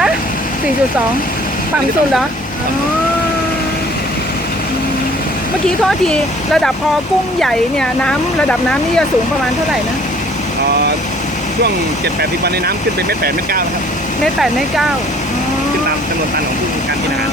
ฮะสี่จุดสองต่ำสุดเหรออ๋ออืมเมื่อกี้โทษทีระดับพอกุ้งใหญ่เนี่ยน้ำระดับน้ำนี่จะสูงประมาณเท่าไหร่นะเอ่อช่วงเจ็ดแปดสิบวันในน้ำขึ้นเป็นเม็ดแปดเม็ดเก้าแล้วครับ เมตรแปดเมตรเก้าอ๋อขึ้นตามจำนวนตันของผู้การกินอาหาร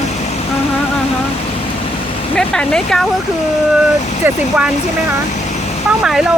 อ่าฮะอ่าฮะเมตรแปดเมตรเก้าก็คือเจ็ดสิบวันใช่ไหมคะเป้า หมายเรา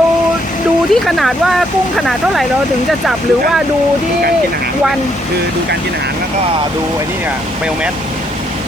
ดูที่ขนาดว่ากุ้งขนาดเท่าไหร่เราถึงจะจับหรือว่าดูที่การกินอาหารวันคือดูการกินอาหารแล้วก็ดูไอ้นี่อะเบลแมส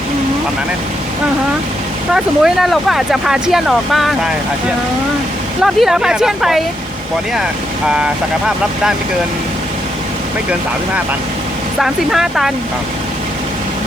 อืมความหนาแน่นอ่าฮะถ้าสมมุตินะเราก็อาจจะพาเชียนออกบ้างใช่อาเซียนอ๋อรอบที่แล้วพาเชียนไป บ่อเนี้ยอ่าศักยภาพรับได้ไม่เกิน ไม่เกิน 35 ตัน 35 ตันครับ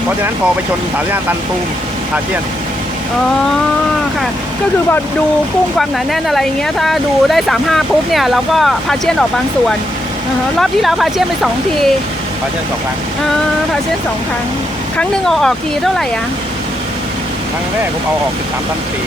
เพราะฉะนั้นพอไปชน 35 ตันตูมอาเซียน อ๋อค่ะ ก็คือพอดูกุ้งความหนาแน่นอะไรอย่างเงี้ย ถ้าดูได้35ปุ๊บเนี่ยเราก็พาเชียนออกบางส่วนอ่าฮะรอบที่แล้วพาเชียนไปสองทีอาเซียนสองครั้งอ่าพาเชียนสองครั้ง ครั้งหนึ่งเอาออกทีเท่าไหร่อะครั้งแรกผมเอาออก13ตันปี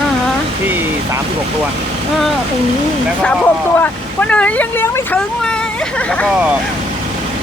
อ่าฮะที่36ตัว อ่าอืมแล้วก็ สามหกตัว คนอื่นยังเลี้ยงไม่ถึงเลย แล้วก็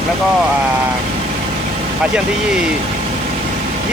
แล้วก็อ่าอาเซียนที่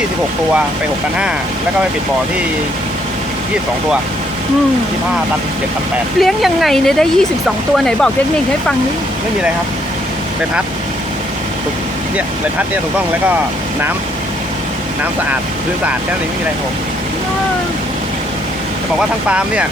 26 ตัวไป6ตัน5แล้วก็ไปปิดบ่อที่ 22 ตัวอืม25ตัน7ตัน8เลี้ยงยังไงเนี่ยได้ 22 ตัวไหนบอกเทคนิคให้ฟังนิดไม่มีอะไรครับใบพัดถูกเนี่ยใบพัดเนี่ยถูกต้องแล้วก็น้ำน้ำสะอาดพื้นสะอาดแค่นั้นเองไม่มีอะไรครับผมอ่าจะบอกว่าทั้งฟาร์มเนี่ย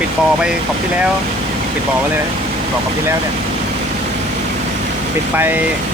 ปิดบ่อไปขอบที่แล้ว ปิดบ่อไปเลยนะบ่อขอบที่แล้วเนี่ย ปิดไป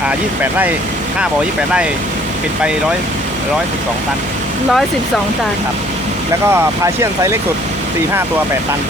อ่า28ไร่5บ่อ28ไร่ ปิดไปร้อยร้อยสิบสองตันร้อยสิบสองตันครับ แล้วก็พาเชียนไซส์เล็กสุด4-5ตัว8ตัน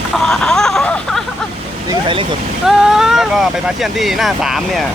นี่คือไซส์เล็กสุดเออแล้วก็ไปพาเชียนที่หน้า3เนี่ย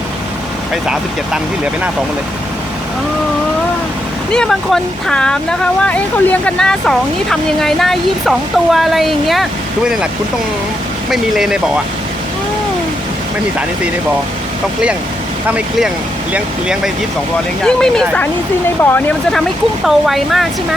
ไป37ตันที่เหลือไปหน้า2หมดเลยอ๋อเนี่ยบางคนถามนะคะว่าเอ๊ะเขาเลี้ยงกันหน้าสองนี่ทำยังไงหน้ายี่สิบสองตัวอะไรอย่างเงี้ยคือในหลักคุณต้องไม่มีเลนในบ่ออะอืมไม่มีสารอินทรีย์ในบ่อต้องเกลี้ยง ถ้าไม่เกลี้ยงเลี้ยงเลี้ยงไปยี่สิบสองตัวเลี้ยงยากยิ่งไม่มีด้สารอินทรีย์ในบ่อเนี่ยมันจะทำให้กุ้งโตไวมากใช่ไหม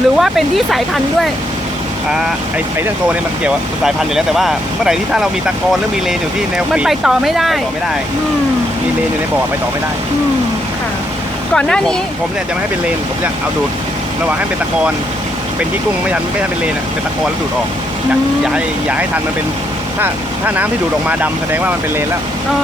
หรือว่าเป็นที่สายพันธุ์ด้วย อ่าไอไอเรื่องโตเนี่ยมันเกี่ยวกับสายพันธุ์อยู่แล้วแต่ว่าเมื่อไหร่ที่ถ้าเรามีตะกอนหรือมีเลนอยู่ที่แนวมันปีกไปต่อไม่ได้ไปต่อไม่ได้ อืมมีเลนอยู่ในบ่อไปต่อไม่ได้อืมค่ะ ก่อนหน้านี้ผมผมเนี่ยจะไม่ให้เป็นเลนผมจะเอาดูดระหว่างให้เป็นตะกอนเป็นที่กุ้งไม่ทันไม่ทันเป็นเลนอะเป็นตะกอนแล้วดูดออกอยากอืมอยากให้อยากให้ทันมันเป็น ถ้าถ้าน้ำที่ดูดออกมาดำแสดงว่ามันเป็นเลนแล้ว อ๋อ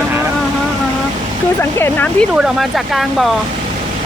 ปัญหาแล้ว อ่าฮะอ่าฮะคือสังเกตน้ำที่ดูดออกมาจากกลางบ่อ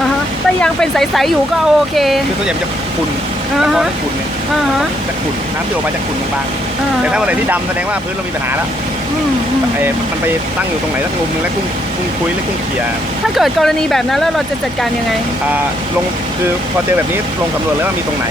อ่าฮะแต่ยังเป็นใสๆอยู่ก็โอเค คือส่วนใหญ่มันจะขุ่นอ่าตะกอนฮะจะขุ่นเนี่ยอ่าฮะจะขุ่นน้ำที่ออกมาจะขุ่นบางอ่าๆแต่ถ้าวันไหนที่ดำแสดงว่าพื้นเรามีปัญหาแล้วอืมอืมเออมันไปตั้งอยู่ตรงไหนสักมุมนึงแล้วกุ้งกุ้งคุยหรือกุ้งเขียถ้าเกิดกรณีแบบนั้นแล้วเราจะจัดการยังไงอ่าลงคือพอเจอแบบนี้ลงสำรวจแล้วว่ามีตรงไหน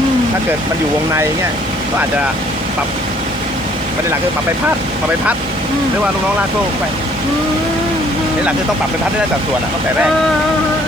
อืมถ้าเกิดมันอยู่วงในเนี่ยก็อาจจะปรับ ประเด็นหลักคือปรับไปพัดปรับไปพัดอืมหรือว่าลูกน้องลากโซ่ไปอืมในหลักคือต้องปรับไปพัดให้ได้สัดส่วนอะตั้งแต่แรกอ่าฮะ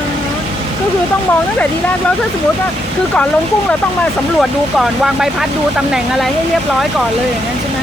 ก็คือต้องมองตั้งแต่ทีแรกแล้วถ้าสมมติว่าคือก่อนลงกุ้งเราต้องมาสำรวจดูก่อนวางใบพัดดูตำแหน่งอะไรให้เรียบร้อยก่อนเลยอย่างนั้นใช่ไหม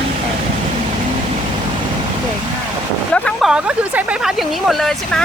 เก่งมากแล้วทั้งบ่อก็คือใช้ใบพัดอย่างนี้หมดเลยใช่ไหม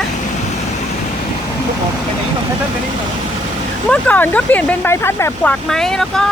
เป็นอย่างนี้ต้องใช้เส้นเป็นนี้เมื่อก่อนก็เปลี่ยนเป็นใบพัดแบบกวักไหมแล้วก็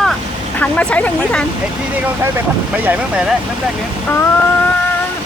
หันมาใช้ทางนี้แทนไอ้ที่นี่เขาใช้ใบพัดใบใหญ่ตั้งแต่แรกเริ่มแรกเลยอ๋อ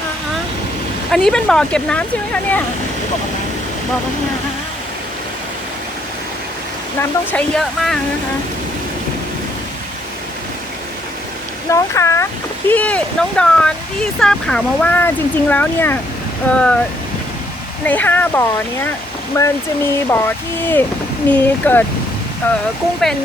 อ่าฮะอันนี้เป็นบ่อเก็บน้ำใช่ไหมคะเนี่ยบอกกันนะบ่อพัฒนาน้ำต้องใช้เยอะมากนะคะ น้องคะที่น้องดอนที่ทราบข่าวมาว่าจริง ๆ แล้วเนี่ยเอ่อในห้าบ่อเนี้ยมันจะมีบ่อที่มีเกิดเอ่อกุ้งเป็น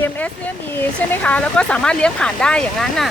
EMS เนี่ยมีใช่ไหมคะ แล้วก็สามารถเลี้ยงผ่านได้อย่างนั้นน่ะ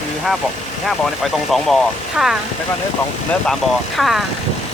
คือห้าบ่อห้าบ่อเนี่ยปล่อยตรงสองบ่อค่ะ แล้วก็เนื้อสองเนื้อสามบ่อค่ะ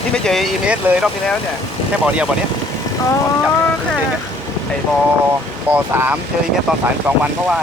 ที่ไม่เจออีเมสเลยรอบที่แล้วเนี่ยแค่บ่อเดียวบ่อเนี้ยอ๋อบ่อที่จับค่ะเนี่ยไอ้บ่อบ่อสามเจออีเมสตอนสามสองวันเพราะว่า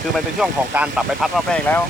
คือมันเป็นช่วงของการปรับไปพัดรอบแรกแล้ว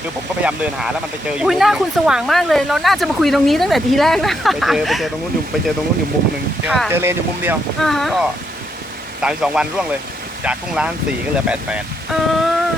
คือผมก็พยายามเดินหาแล้วมันไปเจออยู่อุ้ยหน้าคุณสว่างมากเลย เราน่าจะมาคุยตรงนี้ตั้งแต่ทีแรกนะ ไปเจอไปเจอตรงนู้นอยู่ไปเจอตรงนู้นอยู่มุมหนึ่งเจอค่ะเจอเลนอยู่มุมเดียวอ่าฮะก็ สามสองวันร่วงเลย จากกุ้งล้านสี่ก็เหลือแปดแปดอ่า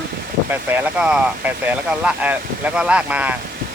แปดแสนแล้วก็แปดแสนแล้วก็ลากเออแล้วก็ลากมา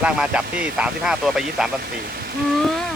ลากมาจับที่สามสิบห้าตัวไปยี่สามตันสี่อืม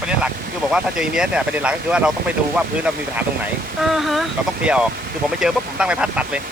ประเด็นหลักคือบอกว่าถ้าเจออีเมสเนี่ยประเด็นหลักก็คือว่าเราต้องไปดูว่าพื้นเรามีปัญหาตรงไหน อ่าฮะเราต้องเคลียร์ออกคือผมไปเจอปุ๊บผมตั้งไปพัดตัดเลย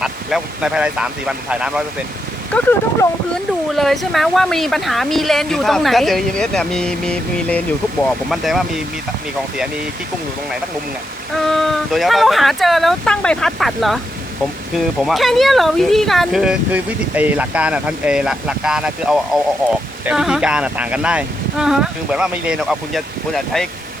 ตัดแล้วในภายในสามสี่วันผมถ่ายน้ำร้อยเปอร์เซ็นต์ ก็คือต้องลงพื้นดูเลยใช่ไหมว่ามีปัญหามีเลนอยู่ตรงไหน ถ้าเจอ EMS เนี่ยมีมีมีเลนอยู่ทุกบ่อผมมั่นใจว่ามีมีมีของเสียมีขี้กุ้งอยู่ตรงไหนสักมุมเนี่ย เออโดยเฉพาะ ถ้าเราหาเจอแล้วตั้งใบพัดตัดเหรอ ผมคือผมอะแค่เนี้ยเหรอวิธีการ คือคือวิธีไอหลักการอะทำไอหลักหลักการอะคือเอาเอาเอาออก แต่อ่าฮะ วิธีการอะต่างกันได้ อ่าฮะ คือเหมือนว่าไม่เลนเอาคุณจะคุณจะใช้เ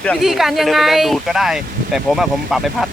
ครื่องวิธีการยังไง เดินปเดินดูดก็ได้ แต่ผมอะผมปรับไปพัด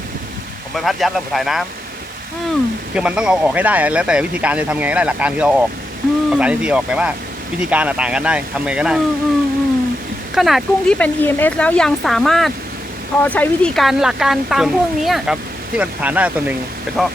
ผมไปพัดยัดแล้วผมถ่ายน้ำอืม คือมันต้องเอาออกให้ได้อะแล้วแต่วิธีการจะทำไงก็ได้หลักการคือเอาออกอืมภาษาที่ออกแต่ว่าวิธีการอะต่างกันได้ทำไงก็ได้ อืมอืมอืมขนาดกุ้งที่เป็น EMS แล้วยังสามารถพอใช้วิธีการหลักการตามส่วน พวกเนี้ยครับ ที่มันผ่านได้ตัวหนึ่งเป็นเพราะ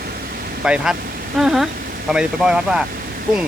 ใบพัดอ่าฮะทำไมเป็นเพราะใบพัดว่า กุ้ง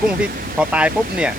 กุ้งที่พอตายปุ๊บเนี่ย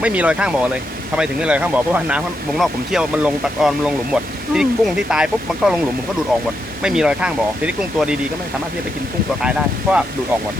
ไม่มีรอยข้างบ่อเลย ทำไมถึงไม่มีรอยข้างบ่อเพราะว่าน้ำวงนอกผมเชี่ยวมันลงตะกอนมันลงหลุมหมดทีนี้กุ้งที่ตายปุ๊บมันก็ลงหลุมมันก็ดูดออกหมดไม่มีรอยข้างบ่อทีนี้กุ้งตัวดีๆก็ไม่สามารถที่จะไปกินกุ้งตัวตายได้เพราะว่าดูดออกหมด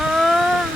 อ่า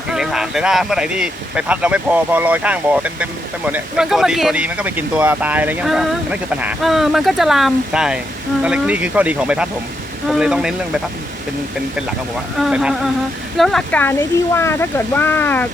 ถึงเลี้ยงผ่านแต่ถ้าเมื่อไหร่ที่ไปพัดเราไม่พอพอลอยข้างบ่อเต็มเต็มเต็มหมดเนี่ยมันก็ตัวมาดีกินตัวดีมันก็ไปกินตัวตายอะไรเงี้ยอ่านั่นคือปัญหาเออมันก็จะลามใช่อ่านั่นแหละนี่คือข้อดีของใบพัดผมอ่าผมเลยต้องเน้นเรื่องใบพัดเป็นเป็นเป็นหลักของผมว่าอ่าใบพัฮะดอ่าฮะแล้วหลักการในที่ว่าถ้าเกิดว่า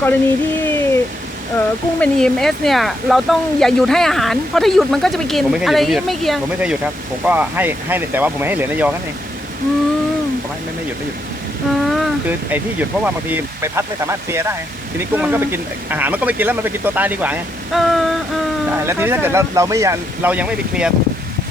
กรณีที่เอ่อ กุ้งเป็น EMS เนี่ยเราต้องอย่าหยุดให้อาหาร เพราะถ้าหยุดมันก็จะไปกินผมไม่เคยอะไรหยุดไม่เกี่ยงผมไม่เคยหยุดครับ ผมก็ให้ให้แต่ว่าผมไม่ให้เหรียญนายอกันเองอืมผมไม่ไม่ไม่หยุดไม่หยุดอ่าคือไอ้ที่หยุดเพราะว่าบางทีใบพัดไม่สามารถเคลียร์ได้ ทีนี้กุ้งมันอ่าก็ไปกินอาหารมันก็ไปกินแล้วมันไปกินตัวตายดีกว่าไงอ่าอ่าใช่แล้วทีนี้ถ้าเกิดเราเราไม่ยังเรายังไม่ไปเคลียร์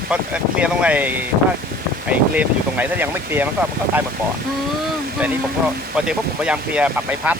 พอเคลียร์ตรงไอ้ว่าไอ้เคลมอยู่ตรงไหนถ้ายังไม่เคลียร์มันก็มันก็ตายหมดบ่ออืมแต่นี่ผมก็พอเจอพวกผมพยายามเคลียร์ปรับใบพัด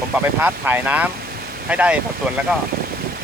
ผมปรับใบพัดถ่ายน้ำ ให้ได้สัดส่วนแล้วก็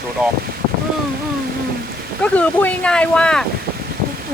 ดูดออกอืมอืมอืมก็คือพูดง่ายๆว่า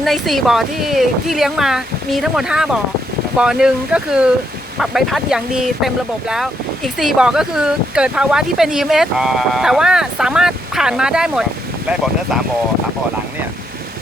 ในสี่บ่อที่ที่เลี้ยงมามีทั้งหมดห้าบ่อบ่อหนึ่งก็คือปรับใบพัดอย่างดีเต็มระบบแล้ว อีกสี่บ่อก็คือเกิดภาวะที่เป็น EMS อ่แต่ว่าสามารถผ่านมาได้หมด และบ่อเนื้อสามบ่อสามบ่อหลังเนี่ย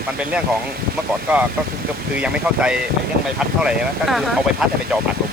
มันเป็นเรื่องของเมื่อก่อนก็ก็คือก็คือยังไม่เข้าใจในเรื่องใบพัดเท่าไหร่นะก็คืออ่าฮะ เอาใบพัดเนี่ยไปเจ่อปากหลุม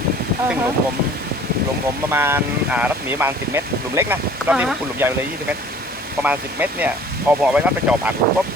ซึ่งหลุมผม หลุมผมประมาณอ่ารัศมีประมาณ 10 เมตร หลุมเล็กนะรอบนี้ผมขุดหลุมใหญ่ไปเลย 20 เมตร ประมาณ 10 เมตรเนี่ย พอบ่อใบพัดไปเจ่อปากหลุมปุ๊บ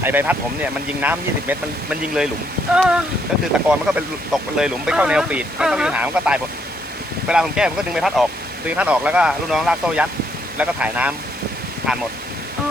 ไอใบพัดผมเนี่ยมันยิงน้ำ20 เมตร มันมันยิงเลยหลุม เออ ก็คือตะกอนมันก็เป็นตกเลยหลุมไปเข้าอ่าแนวปีด มันก็มีปัญหา มันก็ตายหมด เวลาผมแก้ผมก็ดึงใบพัดออก ดึงใบพัดออกแล้วก็ลูกน้องลากโซ่ยัด แล้วก็ถ่ายน้ำผ่านหมด อ๋อ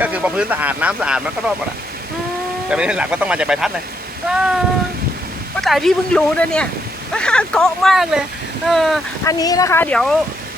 ก็คือพอพื้นสะอาดน้ำสะอาดมันก็รอดหมดอะอืมแต่ไม่ใช่หลักว่าต้องมาจากใบพัดเลย เออก็แต่พี่เพิ่งรู้นะเนี่ยเกาะมากเลย เอออันนี้นะคะ เดี๋ยว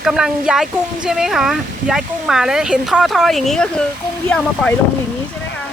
กำลังย้ายกุ้งใช่ไหมคะ ย้ายกุ้งมาแล้วเห็นท่อท่ออย่างนี้ก็คือ กุ้งที่เอามาปล่อยลงอย่างนี้ใช่ไหมคะ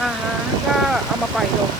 อ่าฮะก็เอามาปล่อยลง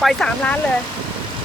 ปล่อยสามล้านเลย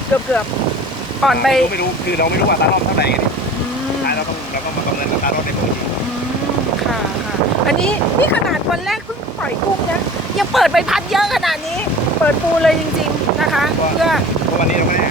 เกือบเกือบๆก่อนไปไม่รู้คือเราไม่รู้ว่าตารอบเท่าไหร่ไงอืมท้ายเราต้องเราก็มาประเมินราคารอบในปกติอืมค่ะค่ะ อันนี้นี่ขนาดวันแรกเพิ่งปล่อยกุ้งนะยังเปิดใบพัดเยอะขนาดนี้ เปิดปูเลยจริง ๆนะคะ เพื่อเพราะวันนี้เราไม่ได้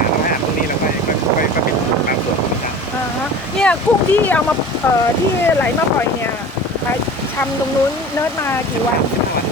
เนี่ยกุ้งที่เอามาเอ่อที่ไหลมาปล่อยเนี่ยไปทำตรงนู้นเนิร์ดมากี่วัน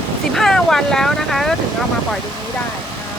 15วันแล้วนะคะ ก็ถึงเอามาปล่อยตรงนี้ได้อ่า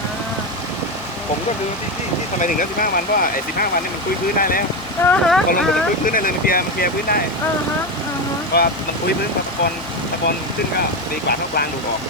ผมก็คือที่ที่ที่ทำไมถึงได้15วันเพราะว่าไอ้15วันนี่มันคุยพื้นได้แล้วอ่าฮะพอลงอ่ามันฮะคุยพื้นได้เลยมันเคลียร์มันเคลียร์พื้นได้อ่าฮะอ่าฮะเพราะว่ามันคุยพื้นตะกอนตะกอนขึ้นก็ดีกว่าเท่ากลางดูออก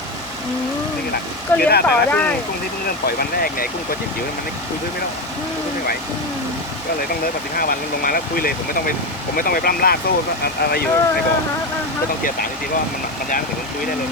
อืม นี่คือหลักก็เลี้ยงต่อได้ กุ้งที่เพิ่งเริ่มปล่อยวันแรกเนี่ยกุ้งตัวจิ๋วๆมันไม่คุยพื้นไม่ได้อืมคุยไม่ไหว อืม ก็เลยต้องเลิกปฏิห้าวันลงมาแล้วคุยเลยผมไม่ต้องไปผมไม่ต้องไปปล้ำลากโซ่อะไรอยู่เออในบ่ออ่าฮะอ่าฮะก็ต้องเกียร์สามจริงๆเพราะว่ามันมันย้างถึงมันคุยได้เลย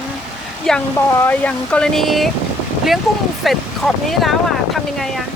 อย่างบ่ออย่างกรณี เลี้ยงกุ้งเสร็จขอบนี้แล้วอะทำยังไงอะ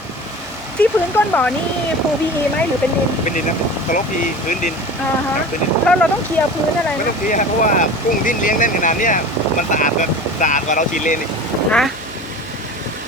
ที่พื้นก้นบ่อนี่ปูพีอีไหมหรือเป็นดินเป็นดินนะสลบพีพื้นดินอ่าฮะเป็นดินแล้วเราต้องเคลียร์พื้นอะไรไม่ไหมต้องเคลียร์เพราะว่ากุ้งดิ้นเลี้ยงแน่นขนาดเนี้ยมันสะอาดกว่าสะอาดกว่าเราฉีดเลนอีกฮะ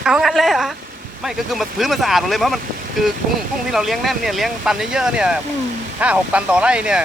เอางั้นเลยเหรอไม่ก็คือมันพื้นมันสะอาดหมดเลยเพราะมันคือกุ้งกุ้งที่เราเลี้ยงแน่นเนี่ยเลี้ยงตันเยอะๆเนี่ยอืมห้าหกตันต่อไร่เนี่ย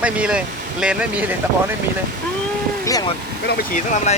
ไม่มีเลยเลนไม่มีเลนตะกอนไม่มีเลยอืมเลี้ยงมันไม่ต้องไปฉีดต้องทำอะไร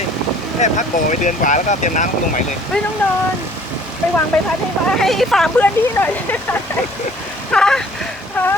แค่พักบ่อไปเดือนกว่าแล้วก็เตรียมน้ำลงใหม่เลยไม่ต้องนอน ไปวางไปพัดให้ฟ้าให้ฟาร์มเพื่อนพี่หน่อยฮะฮะ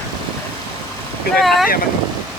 คือไปพักเนี่ยมัน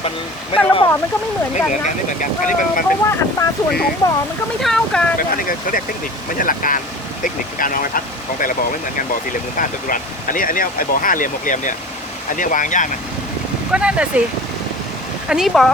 มันไม่แต่ต้ละองบ่อว่ามันก็ไม่เหมือนไม่กันเหมือนกันะนไม่เหมือนกันเออันนี้เป็นอมันเพเป็นราะว่าอัตราส่วนของบ่อมันก็ไม่เท่ากันไปพักนี่เขาเรียกเทคนิคไม่ใช่หลักการเทคนิคการวางใบพัดของแต่ละบ่อไม่เหมือนกันบ่อสี่เหลี่ยมมุมผ้าจัตุรัสอันนี้อันนี้ไอ้บ่อห้าเหลี่ยมหกเหลี่ยมเนี่ยอันนี้วางยากนะก็นั่นน่ะสิอันนี้บ่อ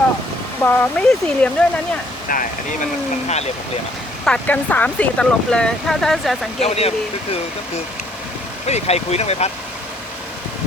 บ่อไม่ใช่สี่เหลี่ยมด้วยนะเนี่ยใช่อันนี้มันอืมมันห้าเหลี่ยมหกเหลี่ยมอะ ตัดกันสามสี่ตลบเลย ถ้าถ้าจะสังเกแล้ตวเนี่ยดีก็คือก็คือไม่มีใครคุยเรื่องใบพัด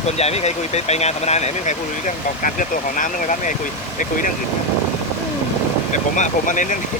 ส่วนใหญ่ไม่เคยคุยไปไปงานธรรมดาไหนไม่เคยคุยเรื่องของการเคลื่อนตัวของน้ำเรื่องไฟฟ้าไม่เคยคุยไปคุยเรื่องอื่นอืมแต่ผมอะผมมาเน้นเรื่องนี้